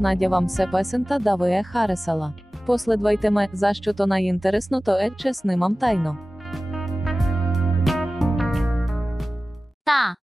Надя вам се песента да ви харесала. Последвайте ме, за що то найінтересно, то е чеснимам тайно. Та.